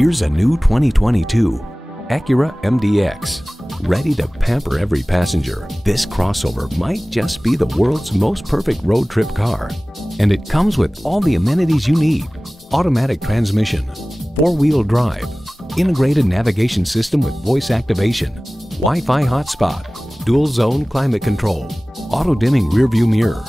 Here's a new 2022 Acura MDX. Ready to pamper every passenger, this crossover might just be the world's most perfect road trip car. And it comes with all the amenities you need. Automatic transmission, four-wheel drive, integrated navigation system with voice activation, Wi-Fi hotspot, dual zone climate control, auto dimming rear view mirror,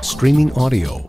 streaming audio,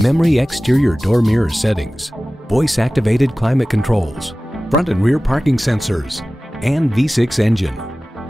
memory exterior door mirror settings, voice activated climate controls, front and rear parking sensors, and V6 engine.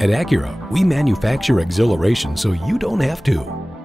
At Acura, we manufacture exhilaration so you don't have to.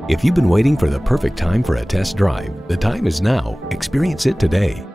If you've been waiting for the perfect time for a test drive, the time is now. Experience it today.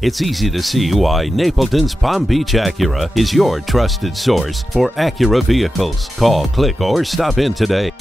It's easy to see why Napleton's Palm Beach Acura is your trusted source for Acura vehicles. Call, click, or stop in today.